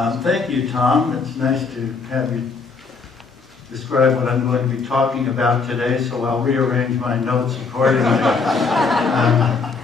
Um, thank you, Tom. It's nice to have you describe what I'm going to be talking about today, so I'll rearrange my notes accordingly. um,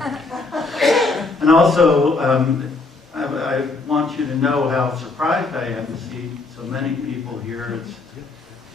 and also, um, I, I, want you to know how surprised I am to see so many people here. It's,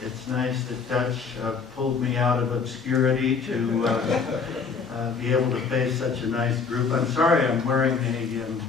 it's nice that Dutch uh, pulled me out of obscurity to uh, uh, be able to face such a nice group. I'm sorry I'm wearing a, um,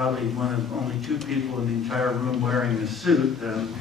probably one of only two people in the entire room wearing a suit. Um,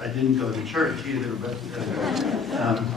I didn't go to church either, but... Uh, um,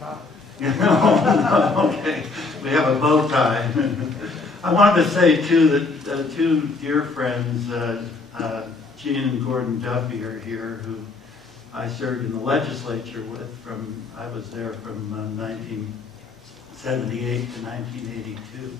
tie. no, okay. We have a bow tie. I wanted to say, too, that uh, two dear friends, uh, uh, Gene and Gordon Duffy, are here, who I served in the legislature with from, I was there from uh, 1978 to 1982.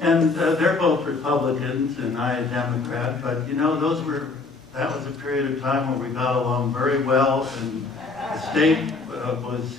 And uh, they're both Republicans and I a Democrat, but you know, those were, that was a period of time where we got along very well and the state uh, was,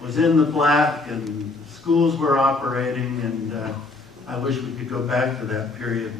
was in the black and schools were operating and uh, I wish we could go back to that period.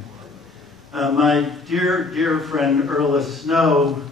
Uh, my dear, dear friend Erla Snow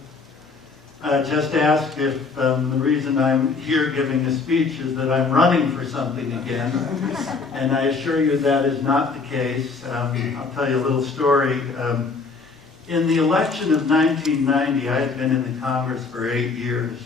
uh, just asked if um, the reason I'm here giving a speech is that I'm running for something again. And I assure you that is not the case. Um, I'll tell you a little story. Um, in the election of 1990, I had been in the Congress for eight years.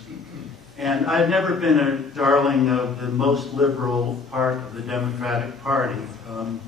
And I'd never been a darling of the most liberal part of the Democratic Party. Um,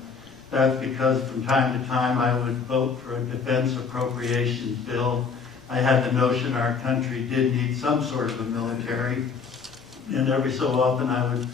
that's because from time to time I would vote for a defense appropriations bill I had the notion our country did need some sort of a military, and every so often I would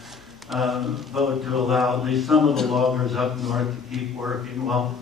uh, vote to allow at least some of the loggers up north to keep working. Well,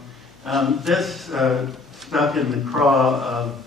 um, this uh, stuck in the craw of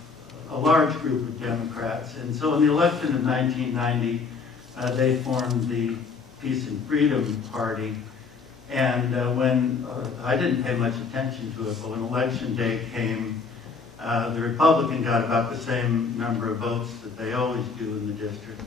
a large group of Democrats, and so in the election of 1990, uh, they formed the Peace and Freedom Party. And uh, when, uh, I didn't pay much attention to it, but when election day came, uh, the Republican got about the same number of votes that they always do in the district.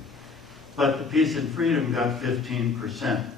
But the Peace and Freedom got 15%.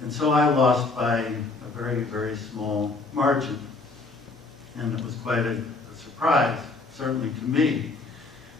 And so I lost by a very, very small margin. And it was quite a, a surprise, certainly to me.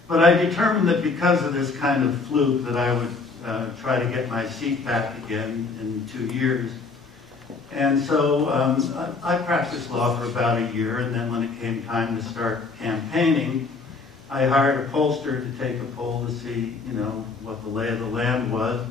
But I determined that because of this kind of fluke that I would uh, try to get my seat back again in two years. And so um, I, I practiced law for about a year, and then when it came time to start campaigning, I hired a pollster to take a poll to see, you know, what the lay of the land was.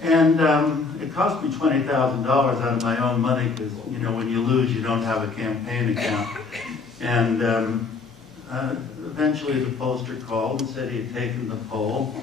And um, it cost me $20,000 out of my own money because, you know, when you lose, you don't have a campaign account. And um, uh, eventually the pollster called and said he had taken the poll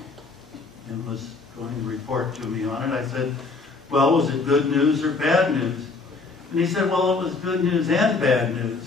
and was going to report to me on it. I said, well, was it good news or bad news? And he said, well, it was good news and bad news.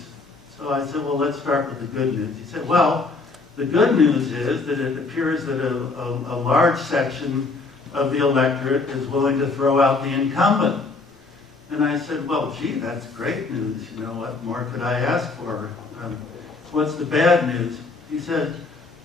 So I said, well, let's start with the good news. He said, well, the good news is that it appears that a, a, a large section of the electorate is willing to throw out the incumbent. And I said, well, gee, that's great news. You know, what more could I ask for? Um, what's the bad news? He said,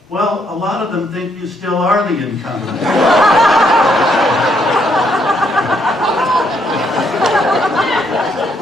well, a lot of them think you still are the incumbent.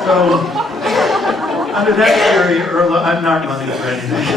So, under that theory, Erla, I'm not running for anything.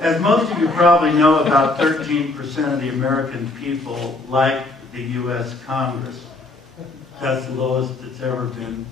As most of you probably know, about 13% of the American people like the U.S. Congress. That's the lowest it's ever been.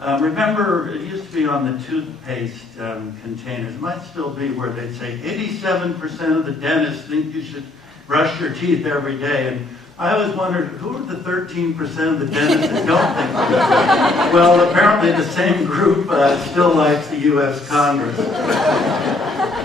Um, remember, it used to be on the toothpaste um, containers. It might still be where they'd say 87% of the dentists think you should brush your teeth every day. And I always wondered, who are the 13% of the dentists that don't think that? Well, apparently the same group uh, still likes the U.S. Congress.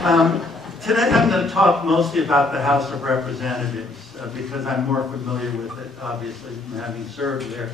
Um, today I'm going to talk mostly about the House of Representatives uh, because I'm more familiar with it, obviously, from having served there.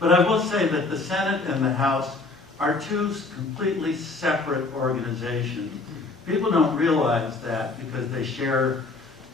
But I will say that the Senate and the House are two completely separate organizations. People don't realize that because they share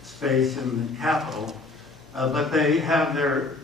space in the Capitol. Uh, but they have their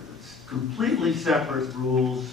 completely separate rules,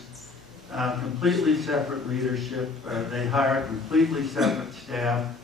uh, completely separate leadership. Uh, they hire completely separate staff,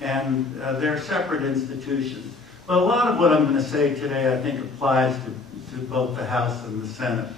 and uh, they're separate institutions. But a lot of what I'm going to say today, I think, applies to, to both the House and the Senate.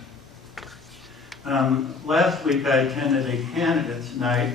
Um, last week, I attended a candidates' night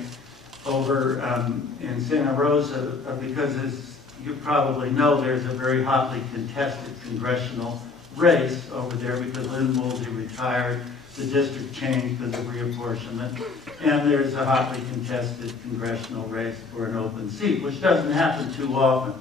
over um, in Santa Rosa uh, because, as you probably know, there's a very hotly contested congressional race over there because Lynn Woolsey retired, the district changed because of reapportionment, and there's a hotly contested congressional race for an open seat, which doesn't happen too often.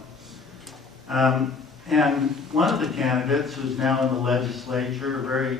Um, and one of the candidates, who's now in the legislature, a very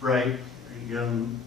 bright young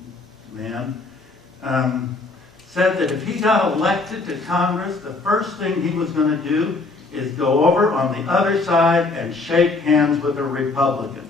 man, um, said that if he got elected to Congress, the first thing he was going to do is go over on the other side and shake hands with a Republican.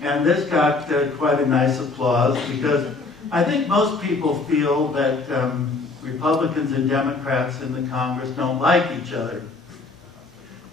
and this got uh, quite a nice applause because I think most people feel that um, Republicans and Democrats in the Congress don't like each other.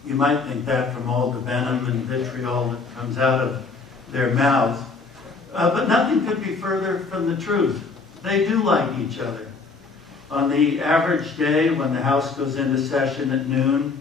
You might think that from all the venom and vitriol that comes out of their mouths. Uh, but nothing could be further from the truth. They do like each other. On the average day when the House goes into session at noon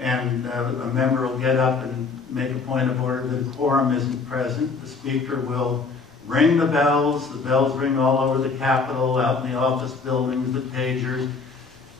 and uh, a member will get up and make a point of order that a quorum isn't present, the Speaker will ring the bells. The bells ring all over the Capitol, out in the office buildings, the pagers.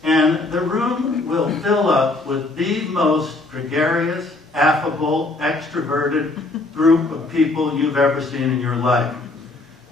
And the room will fill up with the most gregarious, affable, extroverted group of people you've ever seen in your life.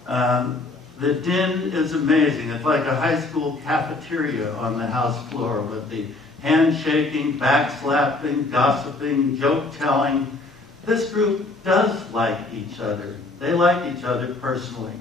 Um, the din is amazing. It's like a high school cafeteria on the House floor with the handshaking, backslapping, gossiping, joke telling. This group does like each other. They like each other personally.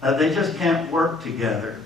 Uh, they just can't work together.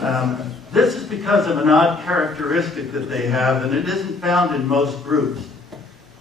Um, this is because of an odd characteristic that they have, and it isn't found in most groups.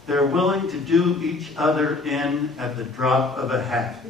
They're willing to do each other in at the drop of a hat.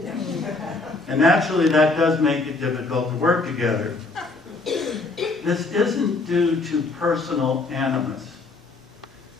And naturally, that does make it difficult to work together. This isn't due to personal animus,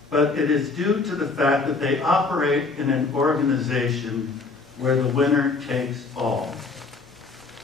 but it is due to the fact that they operate in an organization where the winner takes all.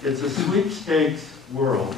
It's a sweepstakes world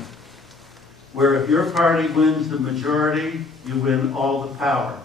where if your party wins the majority, you win all the power.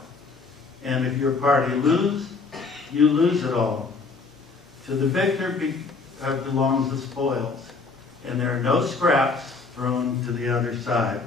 And if your party lose, you lose it all. To the victor be, uh, belongs the spoils, and there are no scraps thrown to the other side.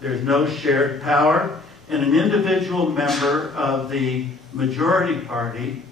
There's no shared power, and an individual member of the majority party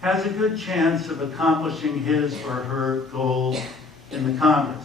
has a good chance of accomplishing his or her goals in the Congress.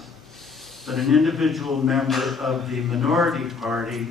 But an individual member of the minority party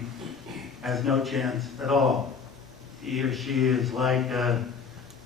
has no chance at all. He or she is like a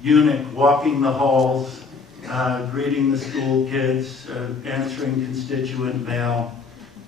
eunuch walking the halls, uh, greeting the school kids, uh, answering constituent mail.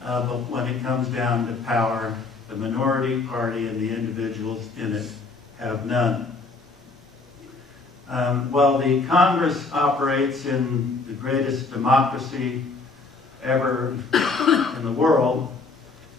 Uh, but when it comes down to power, the minority party and the individuals in it have none. Um, while the Congress operates in the greatest democracy ever in the world,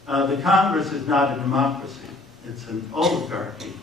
uh, the Congress is not a democracy. It's an oligarchy.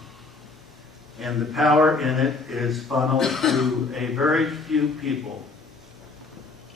And the power in it is funneled through a very few people.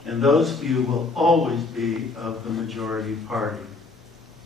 And those few will always be of the majority party.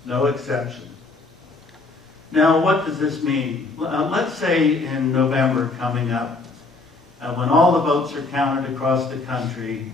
No exception. Now, what does this mean? Uh, let's say in November coming up, uh, when all the votes are counted across the country,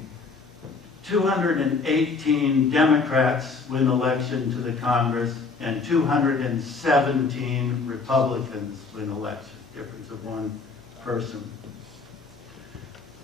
218 Democrats win election to the Congress and 217 Republicans win election, difference of one person.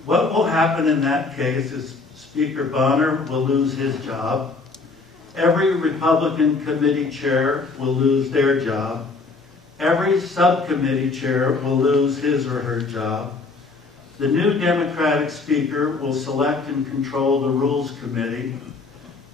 What will happen in that case is Speaker Boehner will lose his job. Every Republican committee chair will lose their job. Every subcommittee chair will lose his or her job. The new Democratic Speaker will select and control the Rules Committee.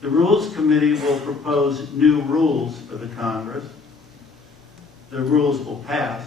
The Rules Committee will propose new rules for the Congress. The rules will pass.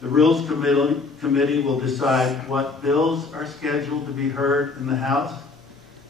The Rules Committee, will decide what bills are scheduled to be heard in the House,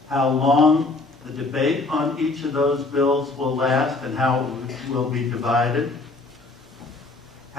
how long the debate on each of those bills will last, and how it will be divided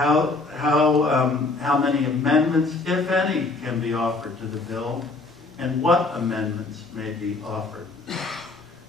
how, how, um, how many amendments, if any, can be offered to the bill, and what amendments may be offered.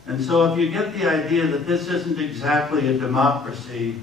And so if you get the idea that this isn't exactly a democracy,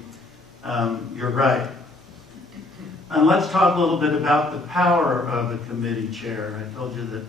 um, you're right. And let's talk a little bit about the power of a committee chair. I told you that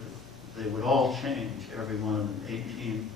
they would all change, every one of them, 18.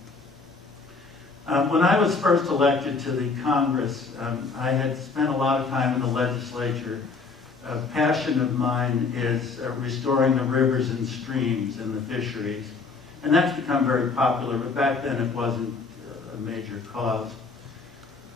Um, when I was first elected to the Congress, um, I had spent a lot of time in the legislature. A passion of mine is uh, restoring the rivers and streams and the fisheries. And that's become very popular, but back then it wasn't a major cause.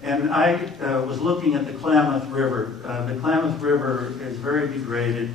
And I uh, was looking at the Klamath River. Uh, the Klamath River is very degraded,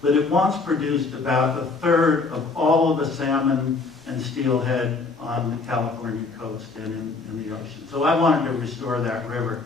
but it once produced about a third of all of the salmon and steelhead on the California coast and in, in the ocean. So I wanted to restore that river.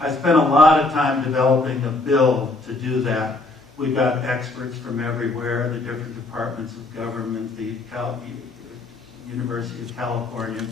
I spent a lot of time developing a bill to do that. We got experts from everywhere, the different departments of government, the Cal University of California.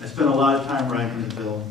I spent a lot of time writing the bill.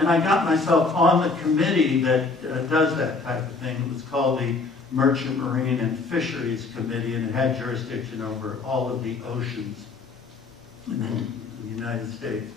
And I got myself on the committee that uh, does that type of thing. It was called the Merchant Marine and Fisheries Committee, and it had jurisdiction over all of the oceans in the United States.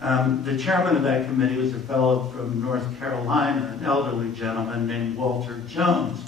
Um, the chairman of that committee was a fellow from North Carolina, an elderly gentleman named Walter Jones.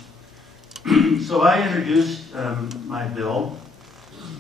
so I introduced um, my bill,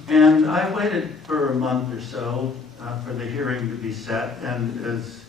and I waited for a month or so uh, for the hearing to be set. And as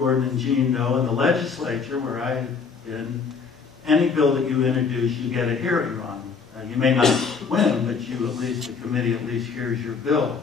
Gordon and Jean know, in the legislature where I had been, any bill that you introduce, you get a hearing on. Uh, you may not win, but you at least, the committee at least hears your bill.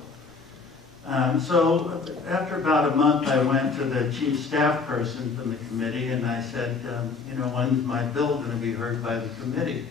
Um, so after about a month, I went to the chief staff person from the committee and I said, um, you know, when's my bill going to be heard by the committee?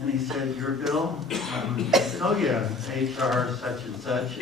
And he said, your bill? Um, I said, oh yeah, HR such and such.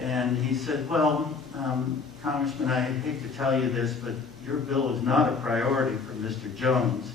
And he said, well, um, Congressman, I hate to tell you this, but your bill is not a priority for Mr. Jones.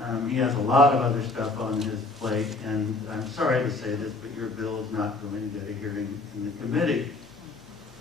Um, he has a lot of other stuff on his plate, and I'm sorry to say this, but your bill is not going to get a hearing in the committee.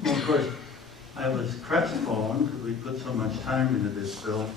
Well, of course, I was crestfallen because we put so much time into this bill.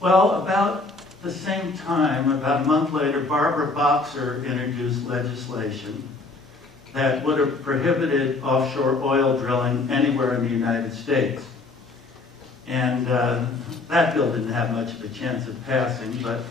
Well, about the same time, about a month later, Barbara Boxer introduced legislation that would have prohibited offshore oil drilling anywhere in the United States. And uh, that bill didn't have much of a chance of passing, but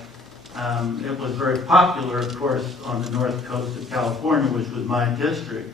um, it was very popular, of course, on the north coast of California, which was my district.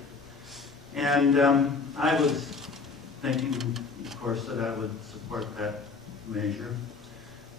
And um, I was thinking, of course, that I would support that measure.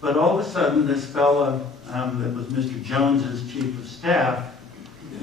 But all of a sudden, this fellow um, that was Mr. Jones's chief of staff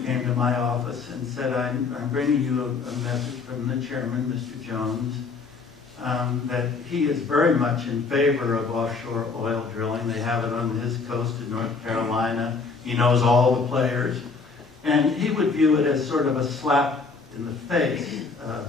came to my office and said, I'm, I'm bringing you a, a, message from the chairman, Mr. Jones, um, that he is very much in favor of offshore oil drilling. They have it on his coast in North Carolina. He knows all the players. And he would view it as sort of a slap in the face uh,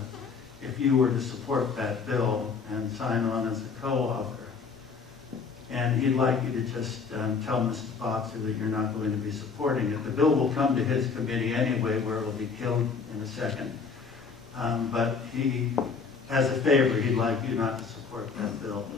if you were to support that bill and sign on as a co-author. And he'd like you to just um, tell Mrs. Boxer that you're not going to be supporting it. The bill will come to his committee anyway, where it will be killed in a second. Um, but he, as a favor, he'd like you not to support that bill.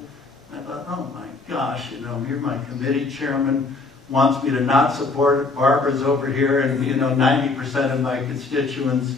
I thought, oh my gosh, you know, you're my committee chairman, wants me to not support it. Barbara's over here, and you know, 90% of my constituents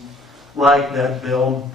like that bill.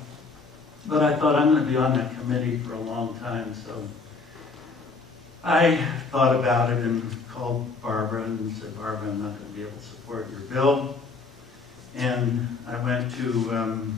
But I thought I'm going to be on that committee for a long time, so I thought about it and called Barbara and said, Barbara, I'm not going to be able to support your bill. And I went to um,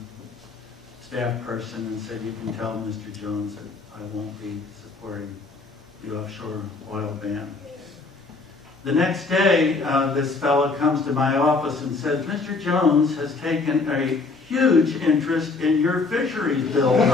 staff person and said, you can tell Mr. Jones that I won't be supporting the offshore oil ban. The next day, uh, this fellow comes to my office and says, Mr. Jones has taken a huge interest in your fisheries bill River.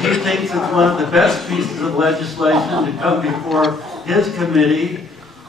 he thinks it's one of the best pieces of legislation to come before his committee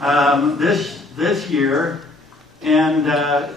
um, this, this year, and uh,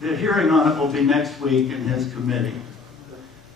the hearing on it will be next week in his committee.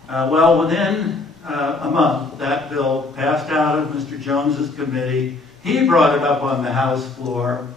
Uh, well, within uh, a month, that bill passed out of Mr. Jones's committee. He brought it up on the House floor.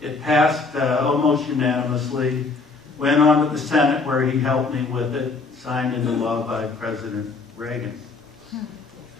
It passed uh, almost unanimously went on to the Senate where he helped me with it, signed into law by President Reagan.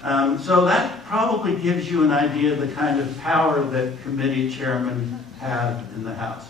Um, so that probably gives you an idea of the kind of power that committee chairmen have in the House.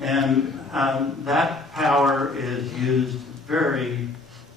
And um, that power is used very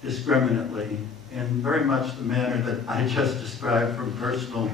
discriminately in very much the manner that I just described from personal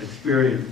experience.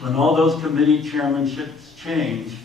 When all those committee chairmanships change,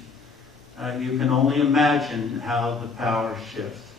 uh, you can only imagine how the power shifts.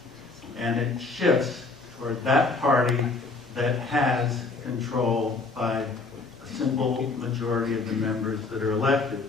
And it shifts or that party that has control by a simple majority of the members that are elected.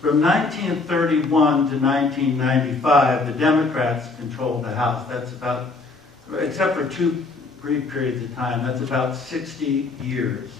From 1931 to 1995, the Democrats controlled the House. That's about, except for two brief periods of time, that's about 60 years.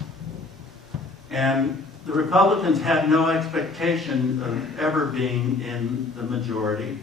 And the Republicans had no expectation of ever being in the majority.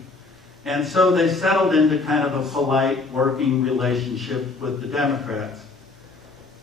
And so they settled into kind of a polite working relationship with the Democrats.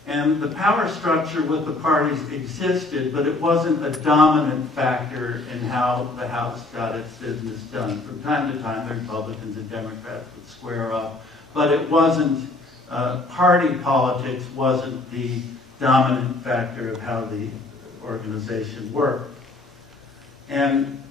And the power structure with the parties existed, but it wasn't a dominant factor in how the House got its business done. From time to time, the Republicans and Democrats would square off, but it wasn't, uh, party politics wasn't the dominant factor of how the organization work. And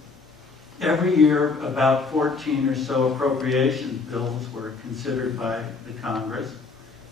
every year, about 14 or so appropriation bills were considered by the Congress,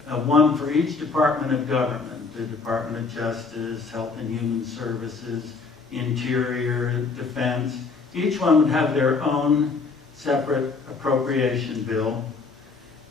uh, one for each department of government, the Department of Justice, Health and Human Services, Interior, Defense. Each one would have their own separate appropriation bill.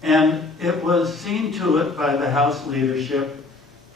And it was seen to it by the House leadership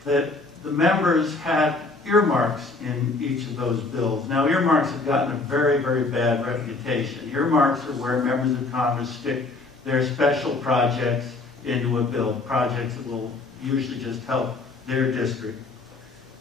that the members had earmarks in each of those bills. Now, earmarks have gotten a very, very bad reputation. Earmarks are where members of Congress stick their special projects into a bill, projects that will usually just help their district.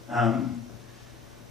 Um,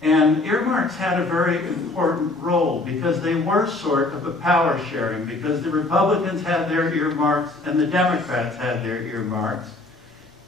and earmarks had a very important role because they were sort of a power sharing because the Republicans had their earmarks and the Democrats had their earmarks.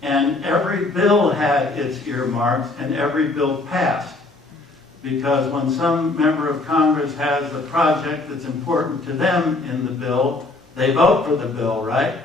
And every bill had its earmarks and every bill passed. Because when some member of Congress has a project that's important to them in the bill, they vote for the bill, right?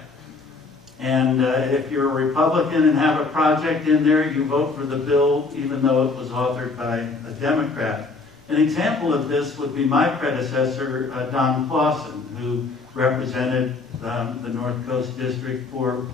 And uh, if you're a Republican and have a project in there, you vote for the bill even though it was authored by a Democrat. An example of this would be my predecessor, uh, Don Clausen, who represented um, the North Coast District for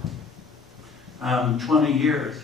um, 20 years.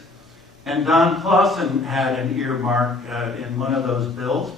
And Don Clausen had an earmark uh, in one of those bills,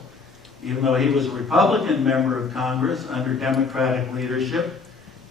even though he was a Republican member of Congress under Democratic leadership.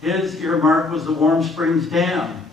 His earmark was the Warm Springs Dam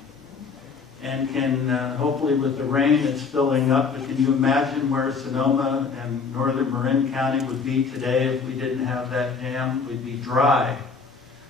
and can, uh, hopefully with the rain that's filling up, but can you imagine where Sonoma and northern Marin County would be today if we didn't have that dam? We'd be dry.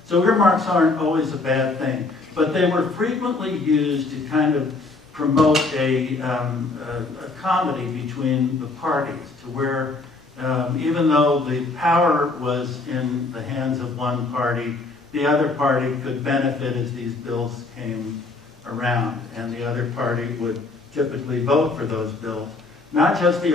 So earmarks aren't always a bad thing, but they were frequently used to kind of promote a, um, a, a comity between the parties to where um, even though the power was in the hands of one party, the other party could benefit as these bills came around, and the other party would typically vote for those bills. Not just the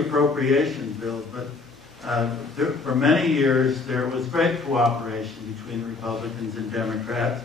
appropriation bills, but uh, there, for many years there was great cooperation between Republicans and Democrats,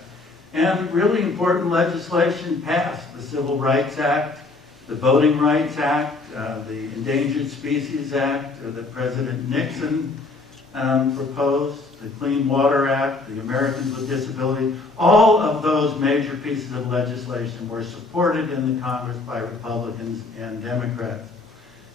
and really important legislation passed. The Civil Rights Act, the Voting Rights Act, uh, the Endangered Species Act uh, that President Nixon um, proposed, the Clean Water Act, the Americans with Disabilities, all of those major pieces of legislation were supported in the Congress by Republicans and Democrats.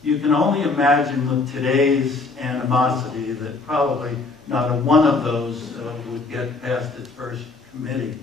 You can only imagine with today's animosity that probably not a one of those uh, would get past its first committee.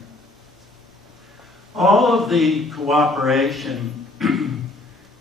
All of the cooperation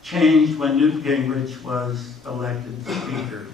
changed when Newt Gingrich was elected Speaker.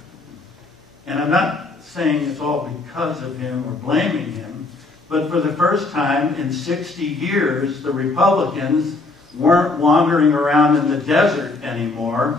And I'm not saying it's all because of him or blaming him, but for the first time in 60 years, the Republicans weren't wandering around in the desert anymore.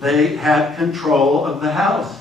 They had control of the House.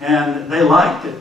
And they liked it.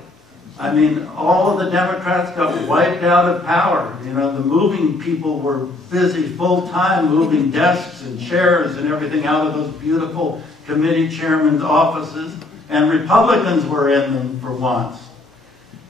I mean, all of the Democrats got wiped out of power. You know, the moving people were busy full time moving desks and chairs and everything out of those beautiful committee chairmen's offices and Republicans were in them for once.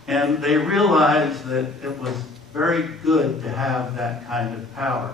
And they realized that it was very good to have that kind of power.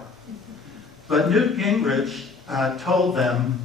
But Newt Gingrich uh, told them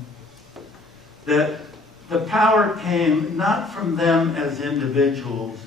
that the power came not from them as individuals,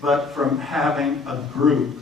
but from having a group.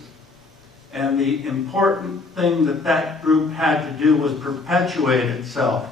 And the important thing that that group had to do was perpetuate itself.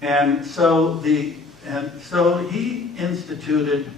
And so the and so he instituted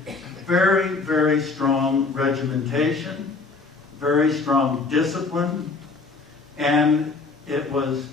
very, very strong regimentation, very strong discipline, and it was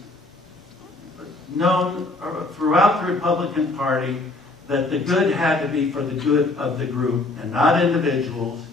known throughout the Republican Party that the good had to be for the good of the group and not individuals.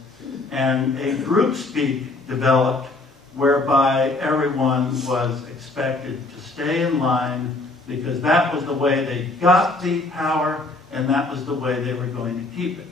And a group speak developed whereby everyone was expected to stay in line because that was the way they got the power and that was the way they were going to keep it.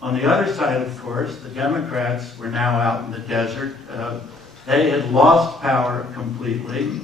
On the other side, of course, the Democrats were now out in the desert. Uh, they had lost power completely.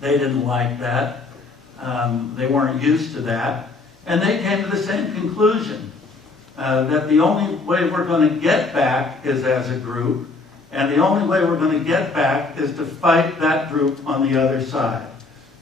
They didn't like that. Um, they weren't used to that. And they came to the same conclusion uh, that the only way we're going to get back is as a group, and the only way we're going to get back is to fight that group on the other side.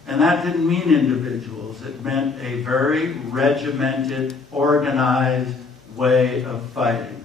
And that didn't mean individuals. It meant a very regimented, organized way of fighting.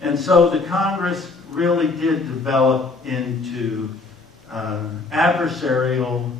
And so the Congress really did develop into uh, adversarial,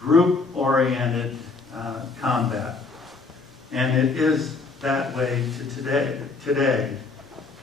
group-oriented uh, combat. And it is that way to today. today.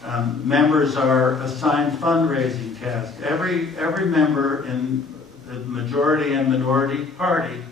Um, members are assigned fundraising tasks. Every, every member in the majority and minority party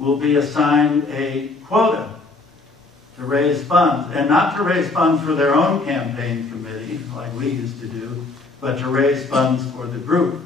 will be assigned a quota to raise funds, and not to raise funds for their own campaign committee, like we used to do, but to raise funds for the group.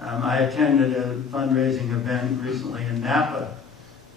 Um, I attended a fundraising event recently in Napa,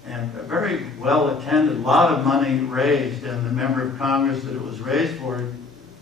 and a very well attended, a lot of money raised, and the member of Congress that it was raised for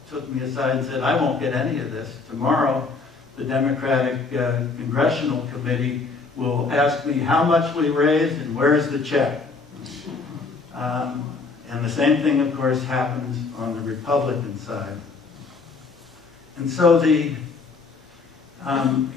took me aside and said, I won't get any of this. Tomorrow, the Democratic uh, Congressional Committee will ask me how much we raised and where's the check. Um, and the same thing, of course, happens on the Republican side. And so the, um,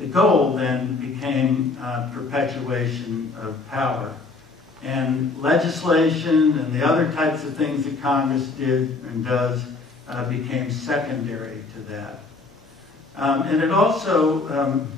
the goal then became uh, perpetuation of power. And legislation and the other types of things that Congress did and does uh, became secondary to that. Um, and it also um,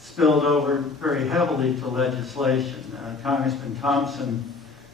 spilled over very heavily to legislation. Uh, Congressman Thompson,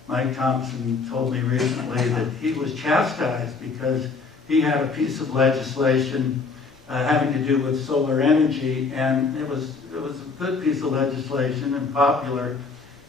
Mike Thompson, told me recently that he was chastised because he had a piece of legislation uh, having to do with solar energy, and it was it was a good piece of legislation and popular.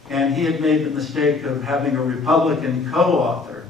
And he had made the mistake of having a Republican co-author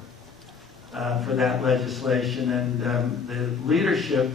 uh, for that legislation, and um, the leadership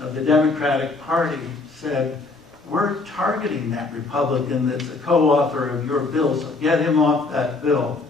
of the Democratic Party said, we're targeting that Republican that's a co-author of your bill, so get him off that bill.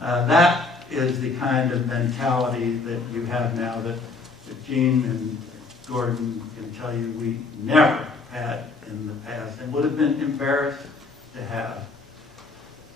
Uh, that is the kind of mentality that you have now that, that Gene and Gordon can tell you we never had in the past and would have been embarrassed to have.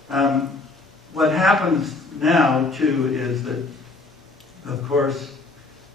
Um, what happens now, too, is that, of course,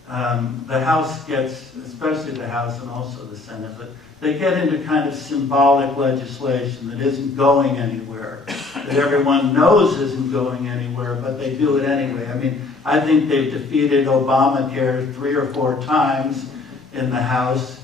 um, the House gets, especially the House and also the Senate, but they get into kind of symbolic legislation that isn't going anywhere, that everyone knows isn't going anywhere, but they do it anyway. I mean, I think they've defeated Obamacare three or four times in the House,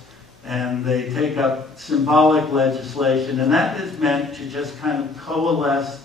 and they take up symbolic legislation, and that is meant to just kind of coalesce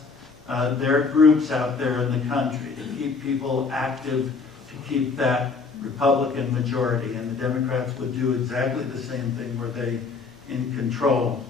uh, their groups out there in the country, to keep people active, to keep that Republican majority, and the Democrats would do exactly the same thing were they in control.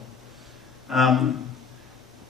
Um,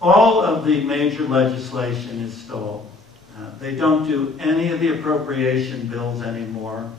all of the major legislation is stalled. Uh, they don't do any of the appropriation bills anymore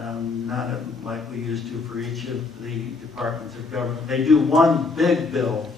um, not like we used to for each of the departments of government. They do one big bill.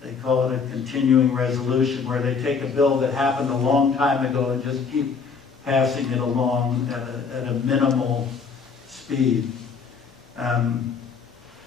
They call it a continuing resolution, where they take a bill that happened a long time ago and just keep passing it along at a, at a minimal speed. Um,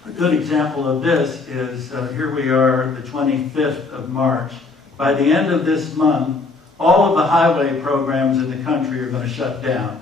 a good example of this is uh, here we are, the 25th of March. By the end of this month, all of the highway programs in the country are going to shut down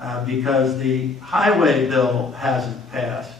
uh, because the highway bill hasn't passed.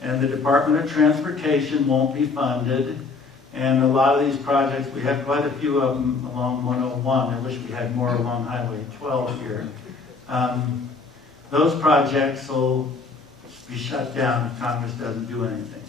And the Department of Transportation won't be funded. And a lot of these projects, we have quite a few of them along 101. I wish we had more along Highway 12 here. Um, those projects will be shut down if Congress doesn't do anything.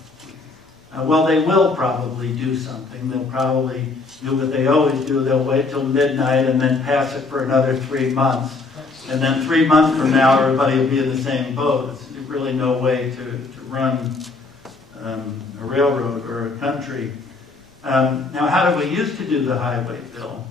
Uh, well, they will probably do something. They'll probably do what they always do. They'll wait till midnight and then pass it for another three months and then three months from now, everybody will be in the same boat. There's really no way to, to run um, a railroad or a country. Um, now, how did we used to do the highway bill?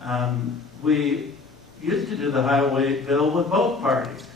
Um, we used to do the highway bill with both parties.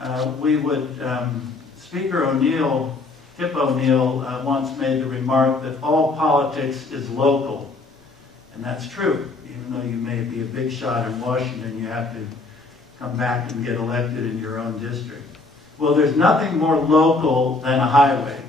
Uh, we would, um, Speaker O'Neill, Tip O'Neill, uh, once made the remark that all politics is local. And that's true. Even though you may be a big shot in Washington, you have to come back and get elected in your own district. Well, there's nothing more local than a highway.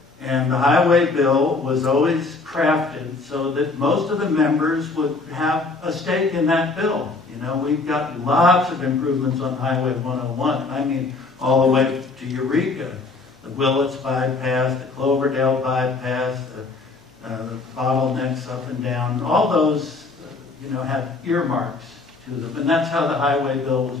And the highway bill was always crafted so that most of the members would have a stake in that bill. You know, we've got lots of improvements on Highway 101. I mean, all the way to Eureka, the Willits bypass, the Cloverdale bypass, the, uh, the bottlenecks up and down. All those, uh, you know, have earmarks to them. And that's how the highway bill was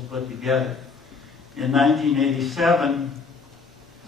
put together. In 1987,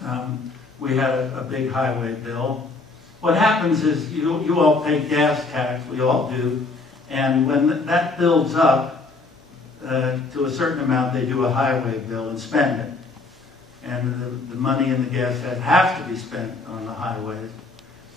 um, we had a, a, big highway bill. What happens is you, you all pay gas tax, we all do, and when that builds up uh, to a certain amount, they do a highway bill and spend it. And the, the money in the gas tax has to be spent on the highways.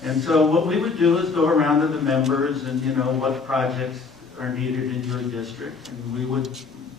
And so what we would do is go around to the members and, you know, what projects are needed in your district, and we would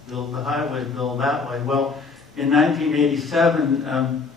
build the highway bill that way. Well, in 1987, um,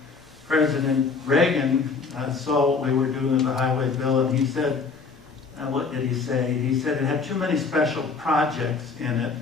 President Reagan uh, saw what we were doing with the highway bill, and he said, uh, what did he say? He said it had too many special projects in it,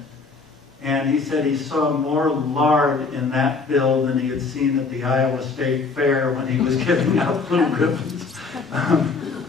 and he said he saw more lard in that bill than he had seen at the Iowa State Fair when he was giving out blue ribbons. Um,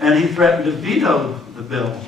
and he threatened to veto the bill.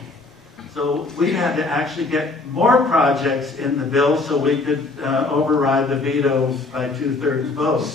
So we had to actually get more projects in the bill so we could uh, override the veto by two-thirds vote.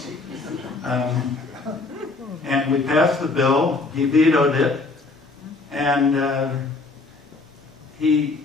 Um, and we passed the bill. He vetoed it. And uh, he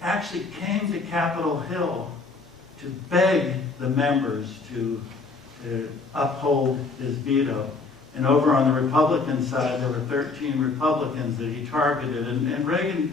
actually came to Capitol Hill to beg the members to, to uphold his veto. And over on the Republican side, there were 13 Republicans that he targeted. And, and Reagan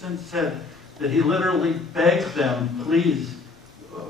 since said that he literally begged them, please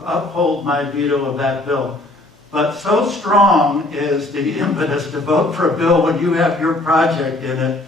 uphold my veto of that bill. But so strong is the impetus to vote for a bill when you have your project in it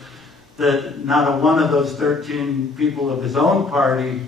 that not a one of those 13 people of his own party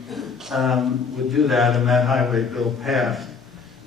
um, would do that, and that highway bill passed.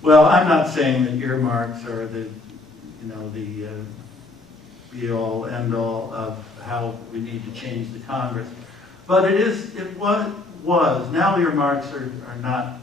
Well, I'm not saying that earmarks are the, you know, the uh, be-all, end-all of how we need to change the Congress. But it is, it was, was. Now earmarks are, are not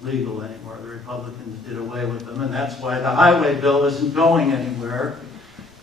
legal anymore. The Republicans did away with them, and that's why the highway bill isn't going anywhere.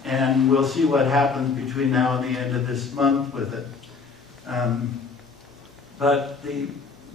And we'll see what happens between now and the end of this month with it. Um, but the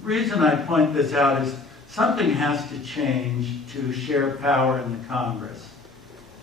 reason I point this out is something has to change to share power in the Congress.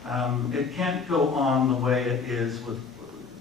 Um, it can't go on the way it is with,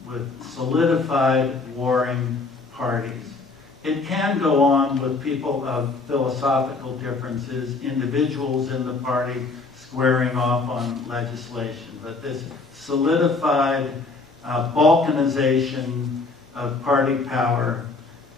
with solidified warring parties. It can go on with people of philosophical differences, individuals in the party squaring off on legislation. But this solidified uh, balkanization of party power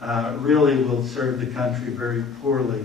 uh, really will serve the country very poorly.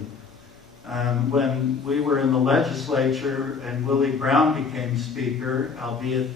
Um, when we were in the legislature and Willie Brown became Speaker, albeit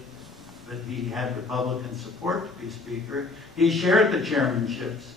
that he had Republican support to be Speaker, he shared the chairmanships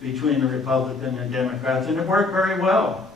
between the Republican and Democrats, and it worked very well.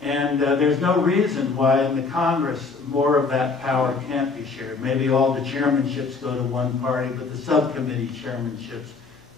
And uh, there's no reason why in the Congress more of that power can't be shared. Maybe all the chairmanships go to one party, but the subcommittee chairmanships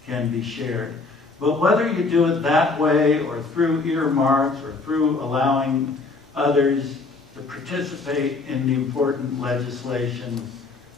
can be shared. But whether you do it that way or through earmarks or through allowing others to participate in the important legislation,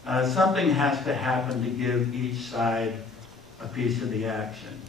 uh, something has to happen to give each side a piece of the action.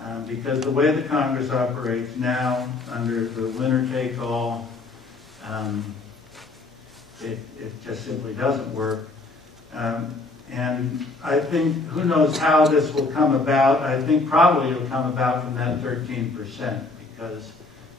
Um, because the way the Congress operates now, under the winner-take-all, um, it, it just simply doesn't work. Um, and I think, who knows how this will come about. I think probably it'll come about from that 13%, because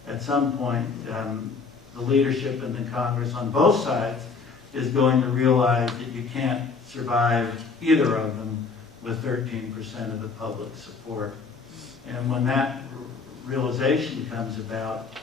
at some point, um, the leadership in the Congress on both sides is going to realize that you can't survive either of them with 13% of the public support. And when that realization comes about,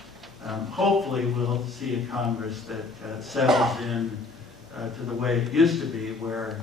um, hopefully we'll see a Congress that uh, settles in uh, to the way it used to be, where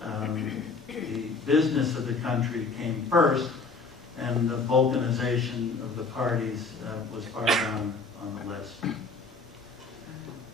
um, the business of the country came first, and the balkanization of the parties uh, was far down on the list.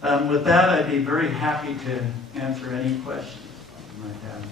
Um, With that, I'd be very happy to answer any questions you might have.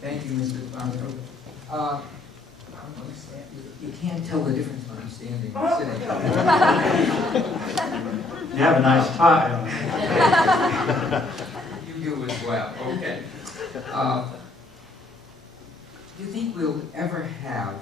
Thank you, Mr. Fonto. Uh, I'm gonna stand- You you can't tell the difference when I'm standing and sitting. You have a nice tie. You do as well, okay. Uh, Do you think we'll ever have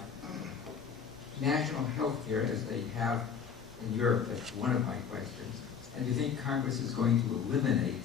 national health care as they have in Europe? That's one of my questions. And do you think Congress is going to eliminate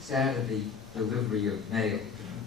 Saturday delivery of mail?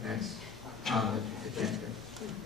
That's on the agenda.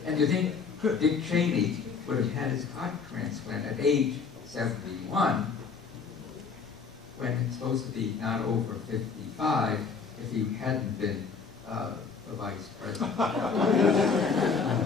And do you think Dick Cheney would have had his heart transplant at age 71 when it's supposed to be not over 55 if he hadn't been uh, the vice president?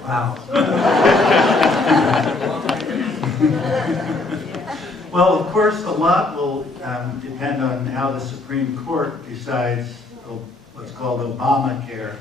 Wow. Well, of course, a lot will um, depend on how the Supreme Court decides what's called Obamacare,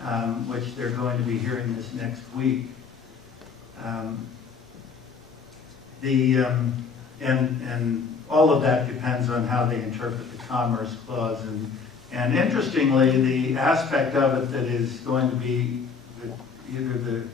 um, which they're going to be hearing this next week. Um, The, um, and, and all of that depends on how they interpret the Commerce Clause. And, and interestingly, the aspect of it that is going to be the- either the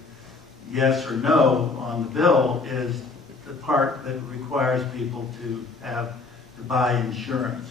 yes or no on the bill is the part that requires people to have, to buy insurance.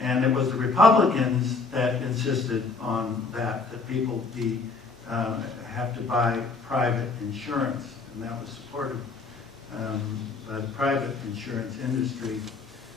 And it was the Republicans that insisted on that, that people be, um, have to buy private insurance. And that was supported um, by the private insurance industry.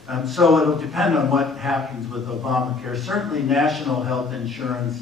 Um, So it'll depend on what happens with Obamacare. Certainly, national health insurance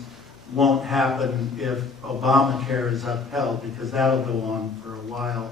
won't happen if Obamacare is upheld, because that'll go on for a while,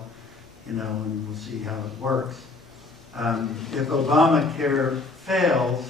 you know, and we'll see how it works. Um, If Obamacare fails,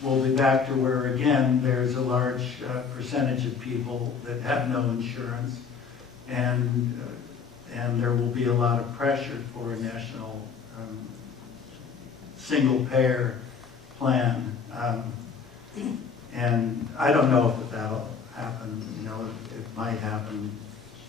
we'll be back to where, again, there's a large uh, percentage of people that have no insurance, and, uh, and there will be a lot of pressure for a national um, single-payer plan. Um, And I don't know if that'll happen, you know, it might happen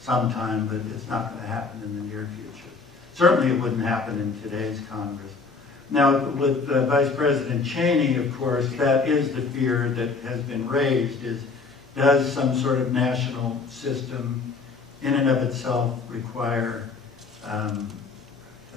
sometime, but it's not going to happen in the near future. Certainly, it wouldn't happen in today's Congress. Now, with uh, Vice President Cheney, of course, that is the fear that has been raised, is does some sort of national system in and of itself require um,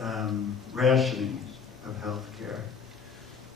um, rationing of health care?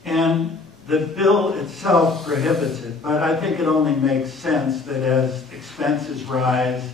And the bill itself prohibits it, but I think it only makes sense that as expenses rise,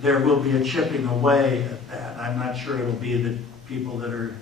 there will be a chipping away at that. I'm not sure it'll be that people that are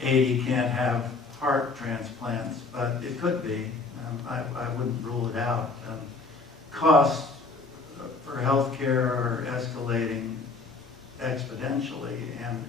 80 can't have heart transplants, but it could be. Um, I, I wouldn't rule it out. Um, Costs for healthcare are escalating exponentially, and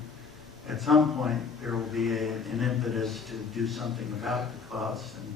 at some point, there will be a- an impetus to do something about the costs, and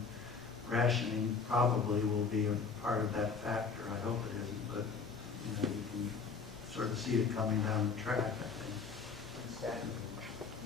rationing probably will be a part of that factor. I hope it isn't, but, you know, you can sort of see it coming down the track, I think. Saturday,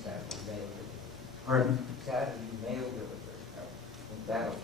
Saturday mail delivery. Pardon? Saturday mail delivery. That'll change.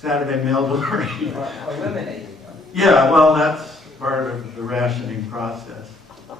Saturday mail delivery. Eliminating them. Yeah, well, that's part of the rationing process.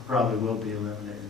Probably will be eliminated.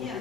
Yeah.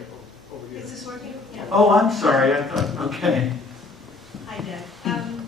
Is this working? Yeah. Oh, I'm sorry, I thought, okay. Hi, Deb. Um,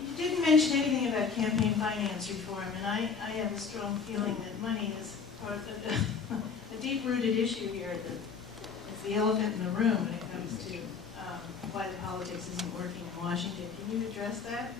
You didn't mention anything about campaign finance reform, and I, I have a strong feeling that money is part of the- a deep-rooted issue here that is the elephant in the room when it comes to um, why the politics isn't working in Washington. Can you address that?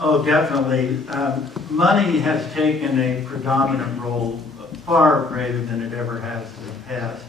Oh, definitely. Um, Money has taken a predominant role, far greater than it ever has in the past.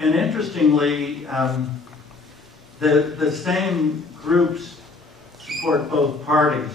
And interestingly, um, the, the same groups support both parties.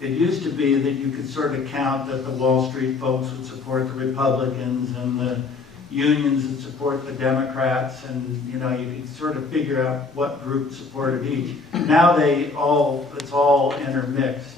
It used to be that you could sort of count that the Wall Street folks would support the Republicans and the unions would support the Democrats, and, you know, you could sort of figure out what group supported each. Now they all, it's all intermixed.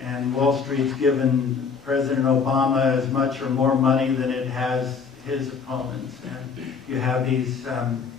And Wall Street's given President Obama as much or more money than it has his opponents. And you have these um,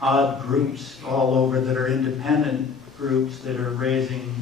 odd groups all over that are independent groups that are raising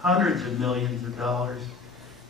hundreds of millions of dollars.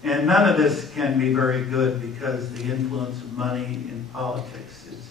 And none of this can be very good because the influence of money in politics is,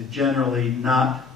is generally not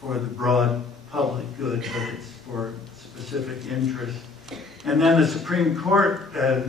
for the broad public good, but it's for specific interests. And then the Supreme Court uh,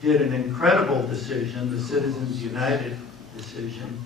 did an incredible decision, the Citizens United decision,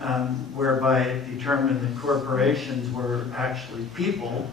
um, whereby it determined that corporations were actually people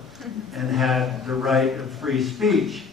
and had the right of free speech.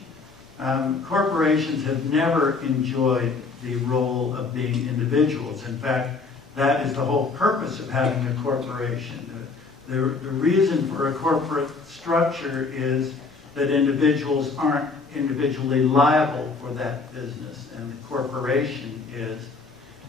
Um, corporations have never enjoyed the role of being individuals. In fact, that is the whole purpose of having a corporation. The, the, the reason for a corporate structure is that individuals aren't individually liable for that business, and the corporation is.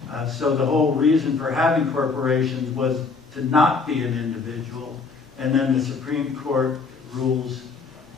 Uh, so the whole reason for having corporations was to not be an individual, and then the Supreme Court rules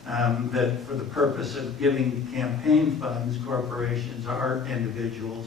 um, that for the purpose of giving campaign funds, corporations are individuals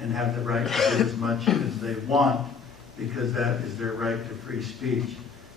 and have the right to do as much as they want because that is their right to free speech.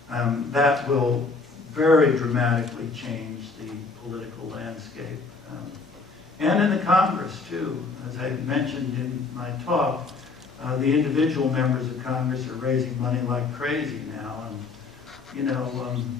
Um, that will very dramatically change the political landscape. And in the Congress, too. As I mentioned in my talk, uh, the individual members of Congress are raising money like crazy now. And, you know, um,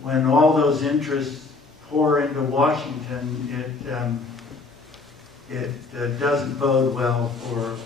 when all those interests pour into Washington, it, um, it uh, doesn't bode well for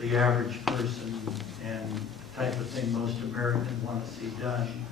the average person and the type of thing most Americans want to see done.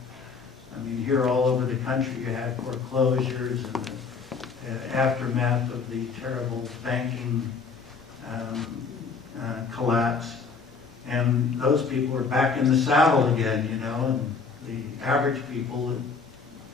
I mean, here all over the country, you had foreclosures and aftermath of the terrible banking um, uh, collapse. And those people are back in the saddle again, you know, and the average people that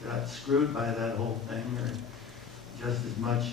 got screwed by that whole thing are just as much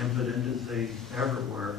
impotent as they ever were.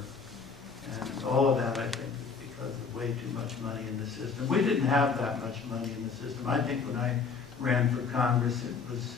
And all of that, I think, is because of way too much money in the system. We didn't have that much money in the system. I think when I ran for Congress, it was,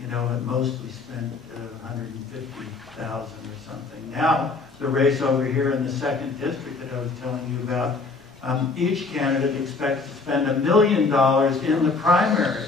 you know, at most we spent uh, 150,000 or something. Now, the race over here in the second district that I was telling you about, um, each candidate expects to spend a million dollars in the primary.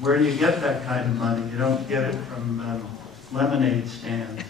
Where do you get that kind of money? You don't get it from um, lemonade stands.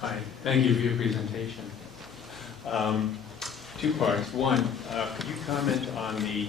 Hi, thank you for your presentation. Um, Two parts. One, uh, could you comment on the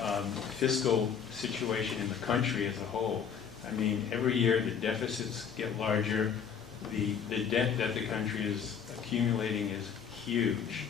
um, fiscal situation in the country as a whole? I mean, every year the deficits get larger, the, the debt that the country is accumulating is huge.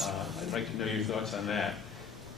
Uh, I'd like to know your thoughts on that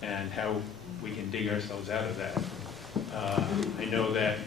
and how we can dig ourselves out of that. Uh, I know that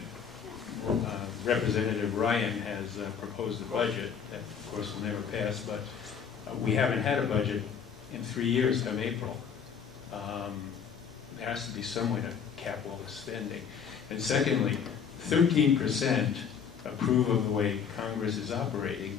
uh, Representative Ryan has uh, proposed a budget that, of course, will never pass, but uh, we haven't had a budget in three years come April. Um, there has to be some way to cap all the spending. And secondly, 13% approve of the way Congress is operating,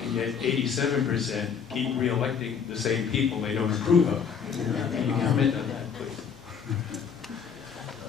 and yet 87% keep reelecting the same people they don't approve of. Can you comment on that, please?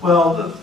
Well,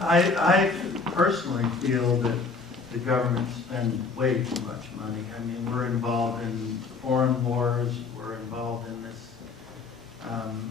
I, I personally feel that the government spends way too much money. I mean, we're involved in foreign wars, we're involved in this um,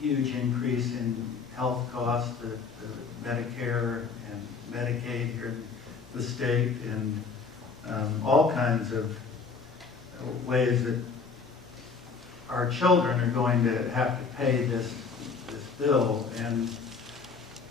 huge increase in health costs, the the Medicare and Medicaid here in the state, and um, all kinds of ways that our children are going to have to pay this, this bill. And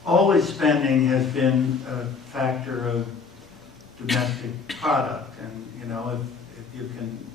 always spending has been a factor of domestic product. And, you know, if, if you can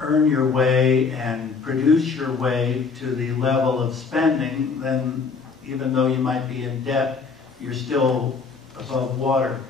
earn your way and produce your way to the level of spending, then even though you might be in debt, you're still above water.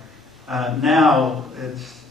Uh, now, it's,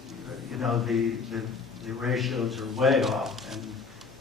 you know, the, the, the ratios are way off, and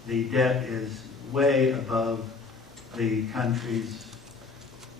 the debt is way above the country's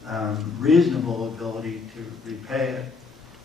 um, reasonable ability to repay it.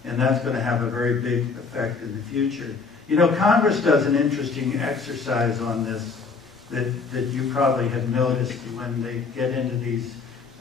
And that's going to have a very big effect in the future. You know, Congress does an interesting exercise on this that, that you probably have noticed when they get into these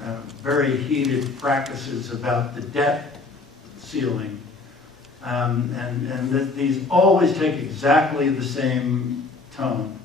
uh, very heated practices about the debt ceiling. Um, and and th- these always take exactly the same tone.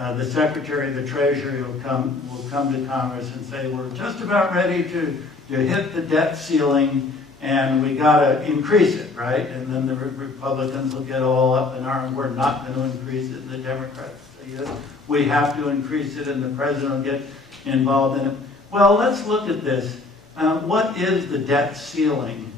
Uh, the Secretary of the Treasury will come, will come to Congress and say, we're just about ready to, to hit the debt ceiling and we gotta increase it, right? And then the Republicans will get all up in arms, we're not gonna increase it, the Democrats say, yes, we have to increase it, and the president will get involved in it. Well, let's look at this. Um, what is the debt ceiling?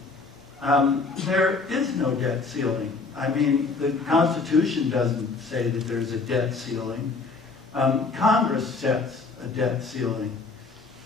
Um, there is no debt ceiling. I mean, the Constitution doesn't say that there's a debt ceiling. Um, Congress sets a debt ceiling.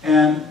And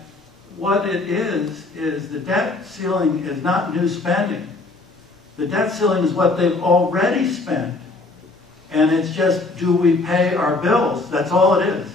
what it is, is the debt ceiling is not new spending. The debt ceiling is what they've already spent. And it's just, do we pay our bills? That's all it is.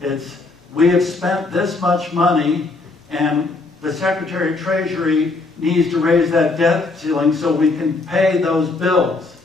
It's, we have spent this much money, and the Secretary of Treasury needs to raise that debt ceiling so we can pay those bills.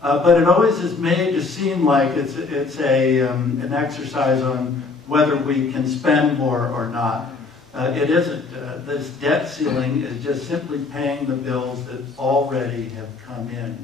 Uh, but it always is made to seem like it's, it's a, um, an exercise on whether we can spend more or not. Uh, it isn't. Uh, this debt ceiling is just simply paying the bills that already have come in.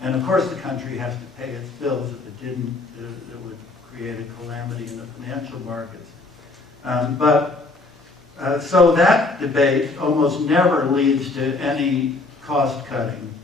And of course, the country has to pay its bills. If it didn't, it, it would create a calamity in the financial markets. Um, but uh, so that debate almost never leads to any cost cutting.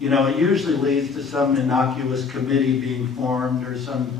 You know, it usually leads to some innocuous committee being formed or some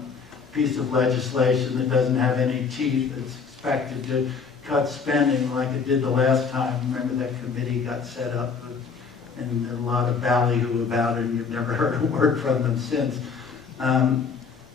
piece of legislation that doesn't have any teeth that's expected to cut spending like it did the last time. Remember that committee got set up and a lot of ballyhoo about it and you've never heard a word from them since. Um,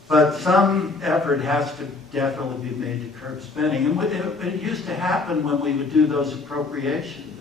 but some effort has to definitely be made to curb spending. And it, it used to happen when we would do those appropriation bills.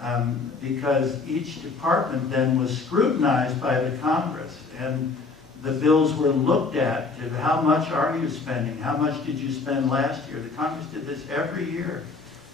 Um, because each department then was scrutinized by the Congress and the bills were looked at to how much are you spending? How much did you spend last year? The Congress did this every year.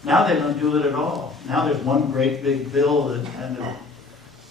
Now they don't do it at all. Now there's one great big bill that kind of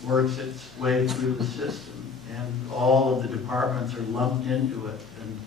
works its way through the system and all of the departments are lumped into it. And,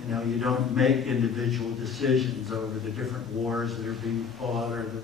you know, you don't make individual decisions over the different wars that are being fought or the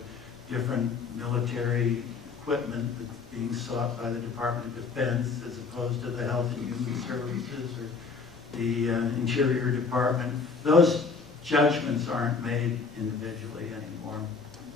different military equipment that's being sought by the Department of Defense as opposed to the Health and Human Services or the uh, Interior Department. Those judgments aren't made individually anymore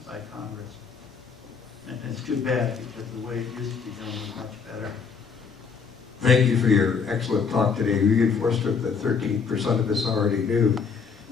by Congress. And it's too bad because the way it used to be done was much better. Thank you for your excellent talk today. You reinforced what the 13% of us already knew.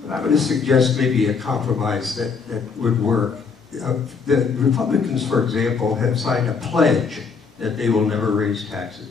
But I'm going to suggest maybe a compromise that, that would work. Uh, the Republicans, for example, have signed a pledge that they will never raise taxes.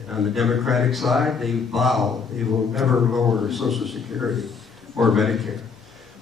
And on the Democratic side, they vow they will never lower Social Security or Medicare.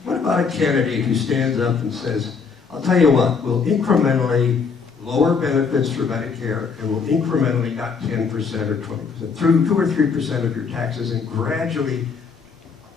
What about a candidate who stands up and says, I'll tell you what, we'll incrementally lower benefits for Medicare and we'll incrementally, not 10% or 20%, through 2 or 3% of your taxes and gradually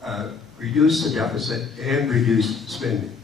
uh, reduce the deficit and reduce spending.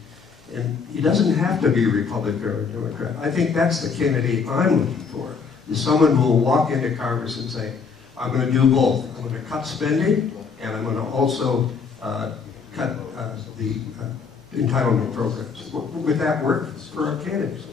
And he doesn't have to be Republican or Democrat. I think that's the candidate I'm looking for, is someone who will walk into Congress and say, I'm going to do both. I'm going to cut spending and I'm going to also uh, cut uh, the uh, entitlement programs. Would that work for our candidates?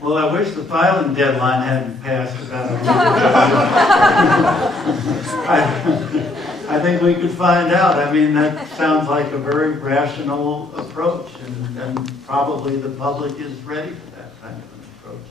Well, I wish the filing deadline hadn't passed about a week ago. I, think we could find out. I mean, that sounds like a very rational approach, and, and probably the public is ready for that kind of an approach.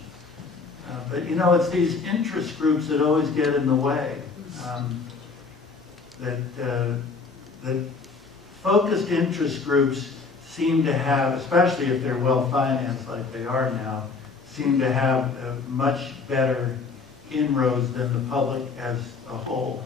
Uh, but you know, it's these interest groups that always get in the way. Um, that uh, that focused interest groups seem to have, especially if they're well financed like they are now, seem to have much better inroads than the public as a whole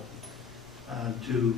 uh, to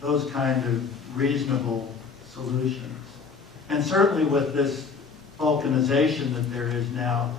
those kind of reasonable solutions. And certainly with this balkanization that there is now,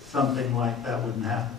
something like that wouldn't happen.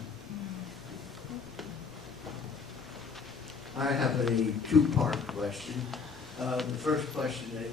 I have a two-part question. Uh, The first question is,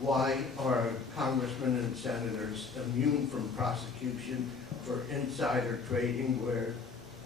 why are congressmen and senators immune from prosecution for insider trading, where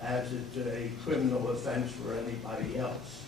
as it's a criminal offense for anybody else?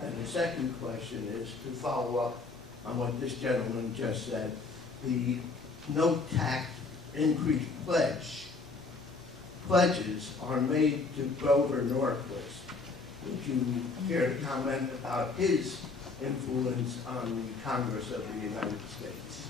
And the second question is to follow up on what this gentleman just said. The no tax increase pledge pledges are made to Grover Norquist. Would you care to comment about his influence on the Congress of the United States?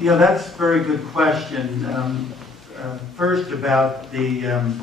Yeah, that's a very good question. Um, uh, First, about the um,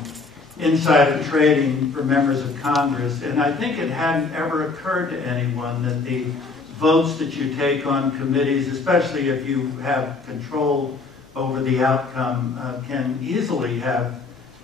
insider trading for members of Congress, and I think it hadn't ever occurred to anyone that the votes that you take on committees, especially if you have control over the outcome, uh, can easily have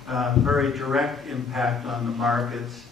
uh, very direct impact on the markets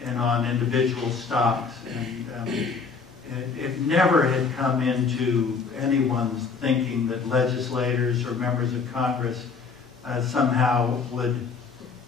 and on individual stocks. And um, it, it never had come into anyone's thinking that legislators or members of Congress uh, somehow would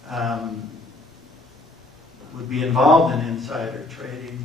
um, would be involved in insider trading.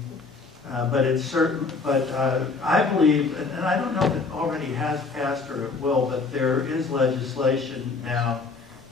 Uh, but it's certain, but uh, I believe, and and I don't know if it already has passed or it will, but there is legislation now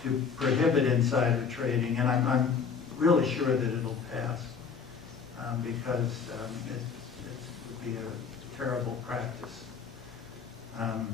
to prohibit insider trading, and I'm, I'm really sure that it'll pass um, because um, it, it would be a terrible practice. Um,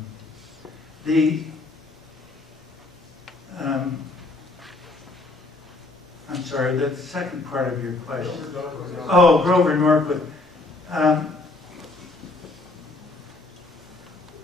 the um, I'm sorry, the second part of your question. Oh, Grover Norquist. Um,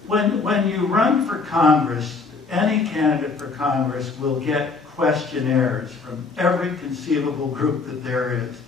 when, when you run for Congress, any candidate for Congress will get questionnaires from every conceivable group that there is.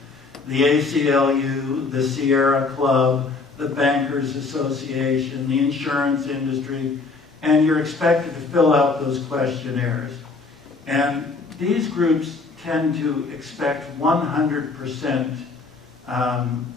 The ACLU, the Sierra Club, the Bankers Association, the insurance industry, and you're expected to fill out those questionnaires. And these groups tend to expect 100% um,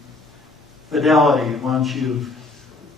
fidelity once you've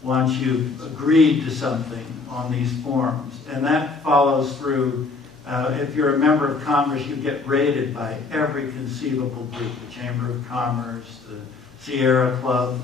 once you've agreed to something on these forms, and that follows through. Uh, if you're a member of Congress, you get rated by every conceivable group: the Chamber of Commerce, the Sierra Club.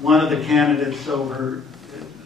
One of the candidates over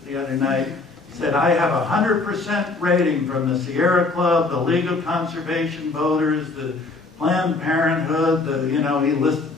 the other night said, "I have a 100% rating from the Sierra Club, the League of Conservation Voters, the Planned Parenthood, the, you know, he listed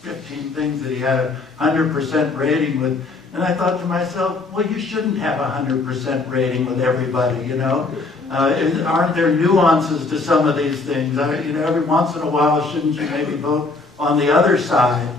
15 things that he had a 100% rating with. And I thought to myself, well, you shouldn't have a 100% rating with everybody, you know? Uh, aren't there nuances to some of these things? Uh, you know, every once in a while, shouldn't you maybe vote on the other side?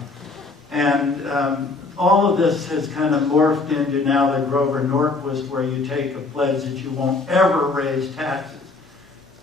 And um, all of this has kind of morphed into now the Grover Norquist, where you take a pledge that you won't ever raise taxes.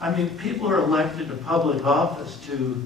I mean, people are elected to public office to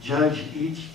judge each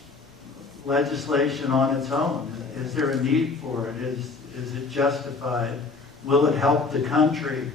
legislation on its own. Is there a need for it? Is, is it justified? Will it help the country?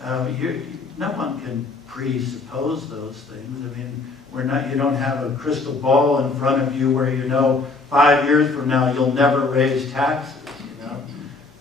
Uh, you, no one can presuppose those things. I mean, we're not, you don't have a crystal ball in front of you where you know five years from now you'll never raise taxes. You know?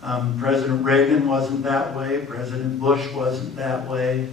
Um, President Reagan wasn't that way. President Bush wasn't that way.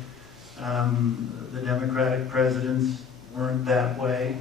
Um, the Democratic presidents weren't that way.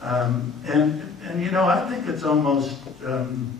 Um, and, and, you know, I think it's almost, um,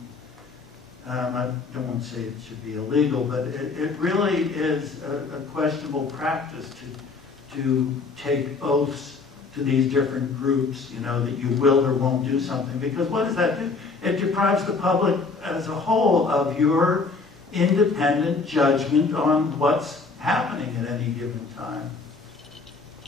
um, I don't want to say it should be illegal, but it, it really is a, a questionable practice to, to take oaths to these different groups, you know, that you will or won't do something. Because what does that do? It deprives the public as a whole of your independent judgment on what's happening at any given time.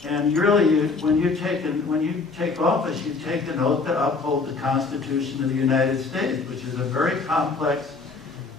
And really, you, when you take an, when you take office, you take an oath to uphold the Constitution of the United States, which is a very complex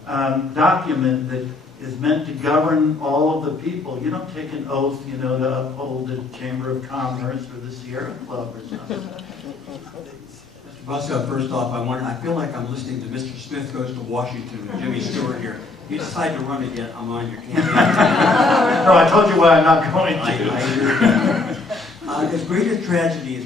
um, document that is meant to govern all of the people. You don't take an oath, you know, to uphold the Chamber of Commerce or the Sierra Club or something. Mr. Bosco, first off, I want, I feel like I'm listening to Mr. Smith Goes to Washington with Jimmy Stewart here. You decide to run again, I'm on your campaign. no, I told you why I'm not going to. I hear you. Uh, As great a tragedy as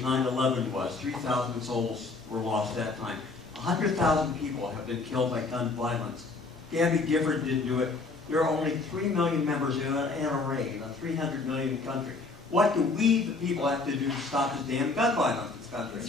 9/11 was, 3,000 souls were lost that time. 100,000 people have been killed by gun violence. Gabby Gifford didn't do it. There are only 3 million members in an NRA in a 300 million country. What do we, the people, have to do to stop this damn gun violence country?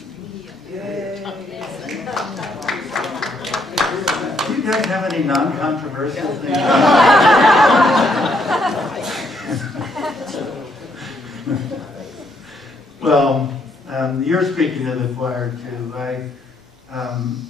Do you guys have any non-controversial things? well, um, you're speaking to the choir too. I, um,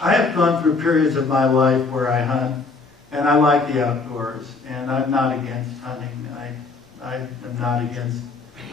I have gone through periods of my life where I hunt, and I like the outdoors, and I'm not against hunting. I I am not against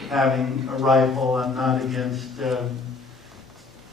having a rifle, I'm not against um,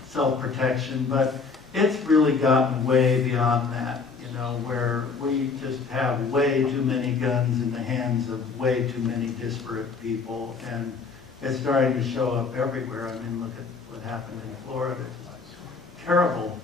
self-protection, but it's really gotten way beyond that, you know, where we just have way too many guns in the hands of way too many disparate people, and it's starting to show up everywhere. I mean, look at what happened in Florida. It's terrible.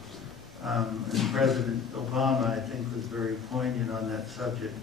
Um, and President Obama, I think, was very poignant on that subject.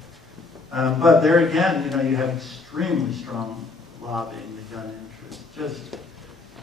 Um, but there again, you know, you have extremely strong lobbying, the gun interest, just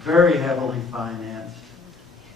very heavily financed.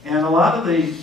And a lot of the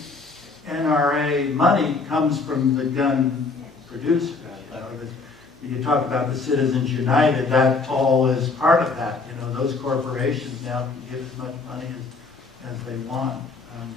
NRA money comes from the gun producers. You, know, you talk about the Citizens United, that all is part of that. You know, those corporations now can give as much money as, as they want. Um,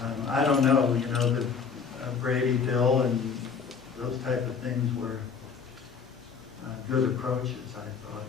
um, I don't know, you know, the uh, Brady bill and those type of things were uh, good approaches, I thought.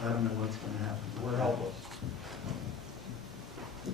I don't know what's going to happen. We're helpless.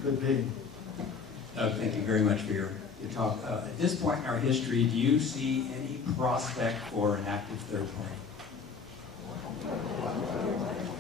Could be. Doug, thank you very much for your, your talk. Uh, At this point in our history, do you see any prospect for an active third party?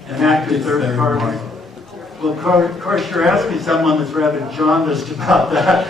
An active third party. Well, of of course, you're asking someone that's rather jaundiced about that,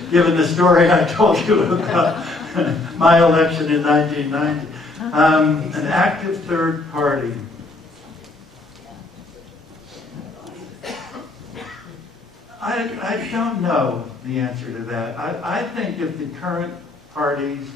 given the story I told you about my election in 1990. Um, An active third party. I, I don't know the answer to that. I, I think if the current parties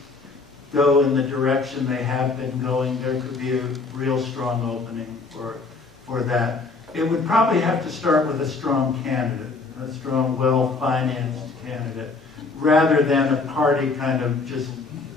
go in the direction they have been going, there could be a real strong opening for, for that. It would probably have to start with a strong candidate, a strong, well-financed candidate, rather than a party kind of just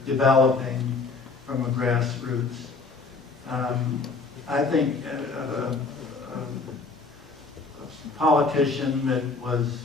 developing from a grassroots. Um, I think a, a, a politician that was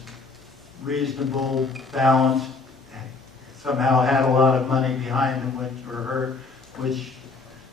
reasonable, balanced, somehow had a lot of money behind him, which, or her, which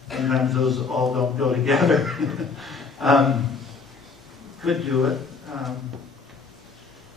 sometimes those all don't go together. um, could do it. Um,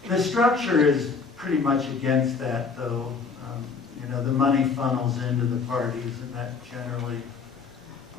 the structure is pretty much against that, though. Um, you know, the money funnels into the parties, and that generally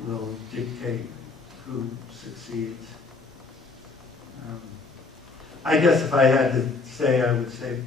will dictate who succeeds. Um, I guess if I had to say, I would say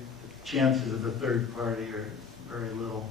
chances of a third party are very little.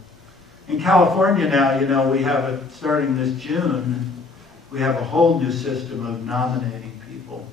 In California now, you know, we have a, starting this June, we have a whole new system of nominating people.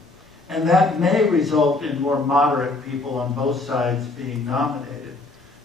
And that may result in more moderate people on both sides being nominated.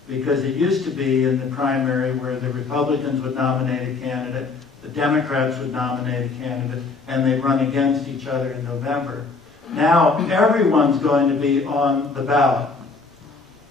Because it used to be in the primary where the Republicans would nominate a candidate, the Democrats would nominate a candidate, and they'd run against each other in November. Now, everyone's going to be on the ballot.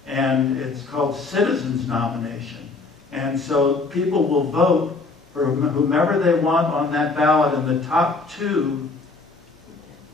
And it's called citizens nomination. And so people will vote for whomever they want on that ballot, and the top two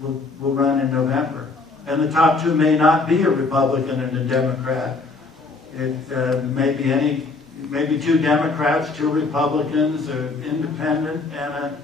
will, will run in November. And the top two may not be a Republican and a Democrat. It uh, may be any, maybe two Democrats, two Republicans, an independent and a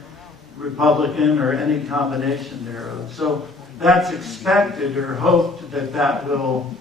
Republican, or any combination thereof. So that's expected or hoped that that will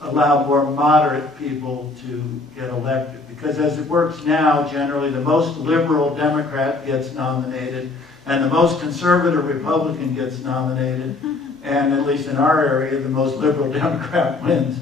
allow more moderate people to get elected. Because as it works now, generally the most liberal Democrat gets nominated and the most conservative Republican gets nominated. And at least in our area, the most liberal Democrat wins.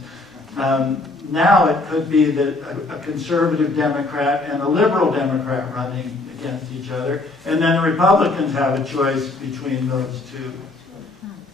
Um, now it could be that a, a conservative Democrat and a liberal Democrat running against each other. And then the Republicans have a choice between those two.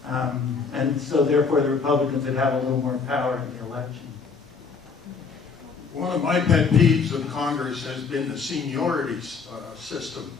Um, and so therefore the Republicans would have a little more power in the election. One of my pet peeves of Congress has been the seniority uh, system.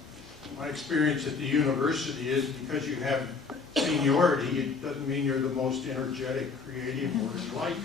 My experience at the university is because you have seniority, it doesn't mean you're the most energetic, creative, or enlightened.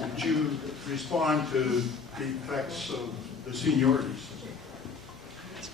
Would you respond to the effects of the seniority system?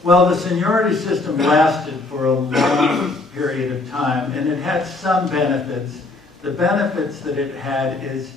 Well, the seniority system lasted for a long period of time, and it had some benefits. The benefits that it had is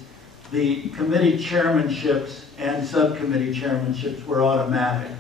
the committee chairmanships and subcommittee chairmanships were automatic.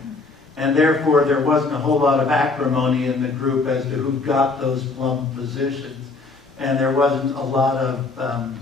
And therefore, there wasn't a whole lot of acrimony in the group as to who got those plum positions. And there wasn't a lot of um,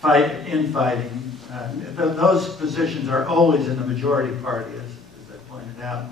fight, infighting. Uh, th those positions are always in the majority party, as, as pointed out.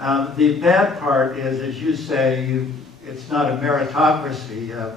Um, The bad part is, as you say, you, it's not a meritocracy. Uh,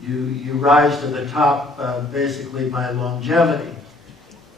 You, you rise to the top uh, basically by longevity.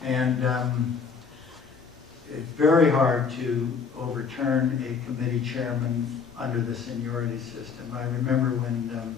And um, it's very hard to overturn a committee chairman under the seniority system. I remember when um,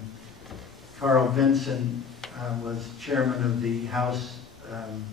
Carl Vinson uh, was chairman of the House um,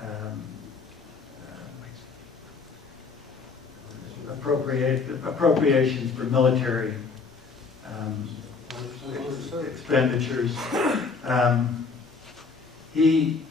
um, uh, appropriate- appropriations for military um, expenditures. Um, He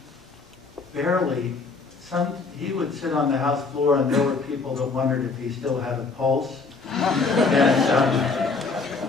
barely, some, he would sit on the House floor and there were people that wondered if he still had a pulse. And um,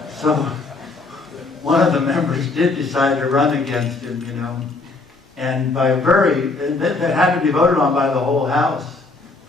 so one of the members did decide to run against him, you know. And by a very, that that had to be voted on by the whole House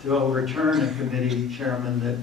to overturn a committee chairman that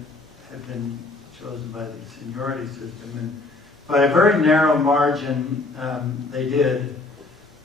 had been chosen by the seniority system. And by a very narrow margin, um, they did.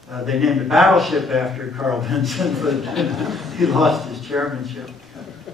Uh, they named a battleship after Carl Vinson, but he lost his chairmanship.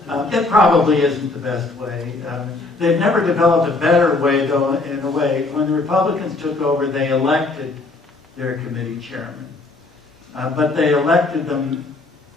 Um, it probably isn't the best way. Um, they've never developed a better way, though, in a way. When the Republicans took over, they elected their committee chairman. Uh, but they elected them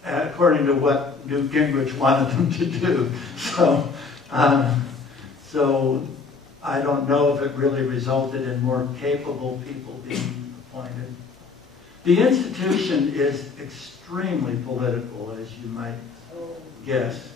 according to what Newt Gingrich wanted them to do. So, um, so I don't know if it really resulted in more capable people being appointed. The institution is extremely political, as you might guess.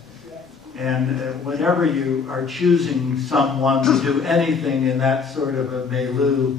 And uh, whenever you are choosing someone to do anything in that sort of a milieu,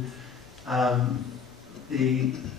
um, the, the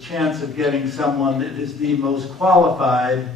chance of getting someone that is the most qualified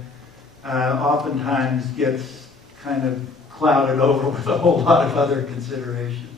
uh, oftentimes gets kind of clouded over with a whole lot of other considerations.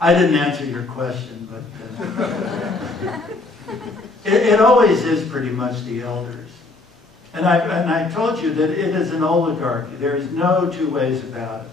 I didn't answer your question, but uh, it, it always is pretty much the elders. And I, and I told you that it is an oligarchy. There is no two ways about it.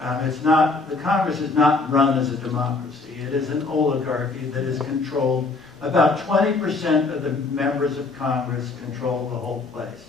Um, it's not, the Congress is not run as a democracy. It is an oligarchy that is controlled. About 20% of the members of Congress control the whole place.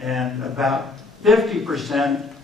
And about 50%,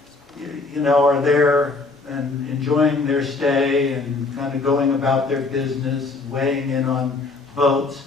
you know, are there and enjoying their stay and kind of going about their business, weighing in on votes.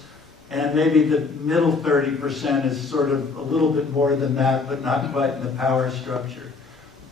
And maybe the middle 30% is sort of a little bit more than that, but not quite in the power structure.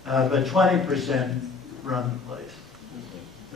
Uh, but 20% run the place.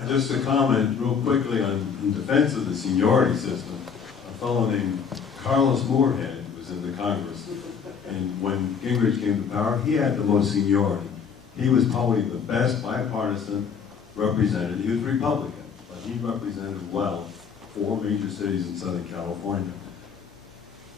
Just a comment real quickly on, in defense of the seniority system. A fellow named Carlos Moorhead was in the Congress. And when Gingrich came to power, he had the most seniority. He was probably the best bipartisan representative. He was Republican, but he represented well four major cities in Southern California.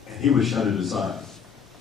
And he was shunted aside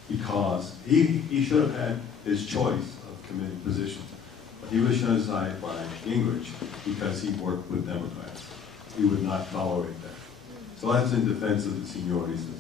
because he, he should have had his choice of committee positions. He was shut aside by Gingrich because he worked with Democrats. He would not tolerate that. So that's in defense of the seniority system.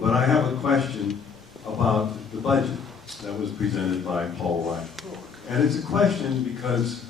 But I have a question about the budget that was presented by Paul Ryan. And it's a question because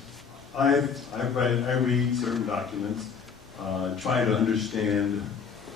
I've, I've read, I read certain documents, uh, try to understand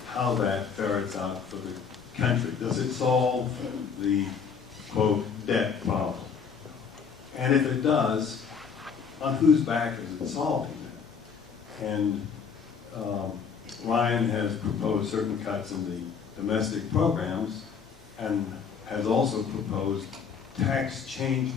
how that ferrets out for the country. Does it solve the, quote, debt problem? And if it does, on whose back is it solving that? And um, Ryan has proposed certain cuts in the domestic programs and has also proposed tax changes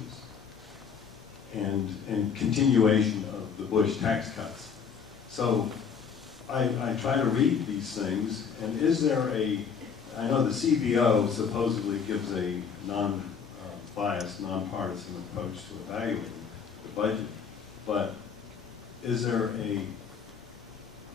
and, and continuation of the Bush tax cuts. So I, I try to read these things, and is there a, I know the CBO supposedly gives a non-biased, nonpartisan approach to evaluating the budget, but is there a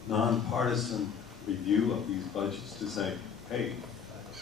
nonpartisan review of these budgets to say, hey,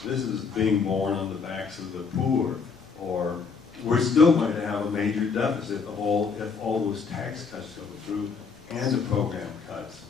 this is being borne on the backs of the poor, or we're still going to have a major deficit of all, if all those tax cuts go through and the program cuts.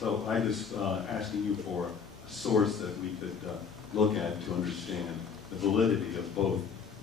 So I'm just uh, asking you for a source that we could uh, look at to understand the validity of both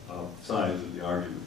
uh, sides of the arguments.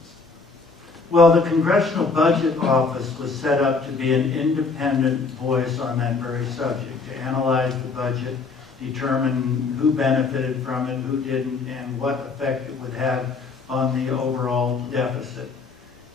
Well, the Congressional Budget Office was set up to be an independent voice on that very subject, to analyze the budget, determine who benefited from it, who didn't, and what effect it would have on the overall deficit.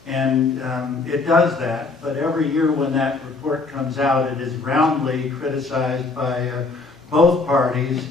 And um, it does that, but every year when that report comes out, it is roundly criticized by uh, both parties,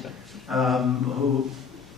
um, who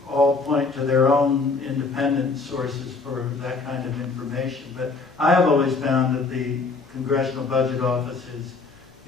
all point to their own independent sources for that kind of information. But I have always found that the Congressional Budget Office is,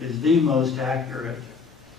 is the most accurate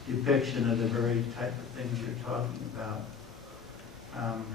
depiction of the very type of things you're talking about. Um,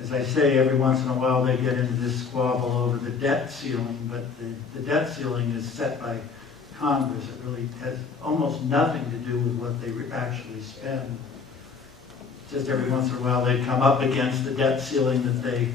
As I say, every once in a while, they get into this squabble over the debt ceiling, but the, the debt ceiling is set by Congress. It really has almost nothing to do with what they actually spend. Just every once in a while, they come up against the debt ceiling that they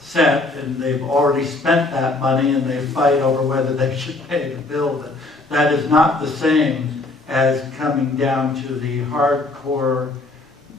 set, and they've already spent that money, and they fight over whether they should pay the bill. But that is not the same as coming down to the hardcore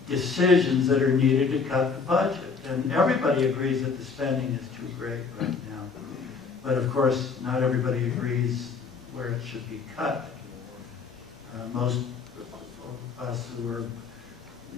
decisions that are needed to cut the budget. And everybody agrees that the spending is too great right now. But of course, not everybody agrees where it should be cut. Uh, Most of us who are,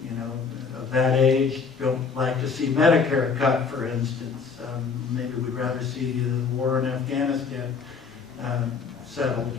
you know, of that age don't like to see Medicare cut, for instance. Um, Maybe we'd rather see the war in Afghanistan um, settled.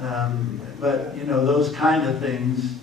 Um, But, you know, those kind of things,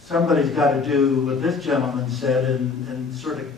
somebody's got to do what this gentleman said and, and sort of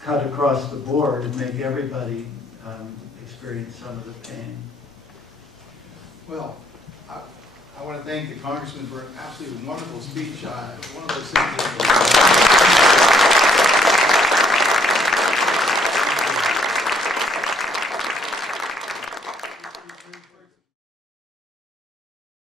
cut across the board and make everybody um, experience some of the pain. Well, I want to thank the congressman for an absolutely wonderful speech. Uh, one of those things.